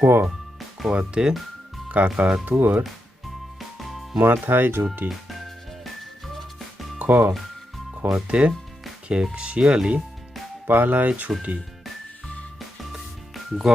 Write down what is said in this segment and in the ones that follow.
ক কতে কাকাতুয়ার মাথায় ঝুটি। খ খতে খেক শিয়ালি পালায় ছুটি। গ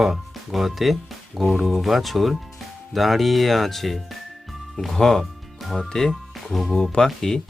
গতে গরু বাছুর দাঁড়িয়ে আছে। ঘ ঘতে ঘুঘু পাখি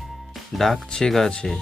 ডাকছে গাছে।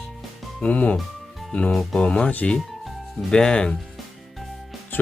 উমো, নৌকো মাঝি ব্যাং। চ,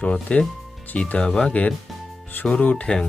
চতে চিতাবাঘের সরু ঠ্যাং।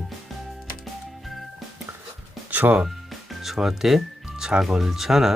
ছ, ছতে ছাগল ছানা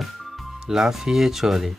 লাফিয়ে চলে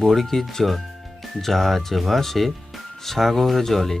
বর্গীর জ জাহাজ ভাসে সাগর জলে।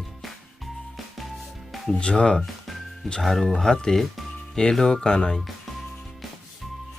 ঝ, ঝাড়ু হাতে এলো কানাই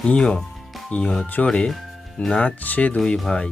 ইয় ইয় চড়ে নাচছে দুই ভাই।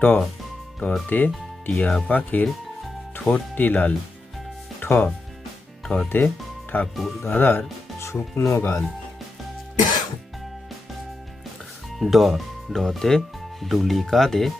ট টতে টিয়া পাখির ঠোঁটটি লাল ঠ ঠতে ঠাকুর দাদার শুকনো গাল। ড ডতে ডুলি কাঁদে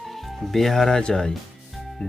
বেহারা যায়।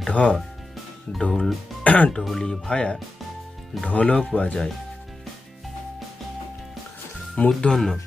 ঢ, ঢোল, ঢোলি ভায়া ঢোলক বাজায়। মূর্ধন্য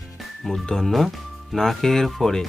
মূর্ধন্য নাকের পরে।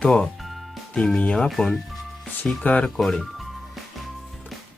ত তিমি আপন স্বীকার করে।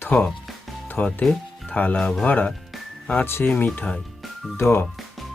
থ, থতে থালা ভরা আছে মিঠাই। দ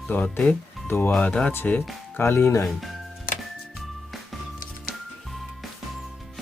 দতে দোয়াদ আছে কালি নাই।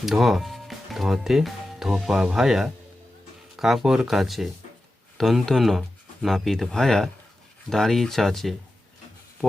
ধ, ধতে ধোপা ভায়া কাপড় কাছে তন্তন নাপিত ভায়া দাড়ি চাচে। প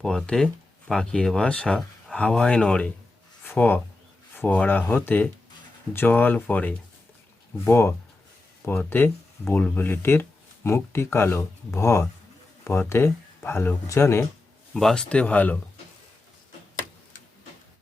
পতে পাখির বাসা হাওয়ায় নড়ে। ফ, ফোয়ারা হতে জল পড়ে। ব, পথে বুলবুলিটির মুখটি কালো। ভ, পথে ভালুক জানে বাঁচতে ভালো।